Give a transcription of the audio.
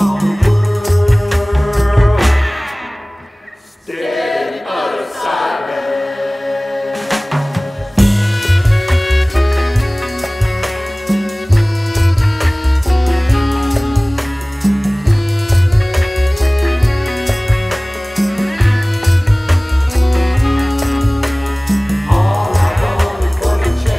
wall.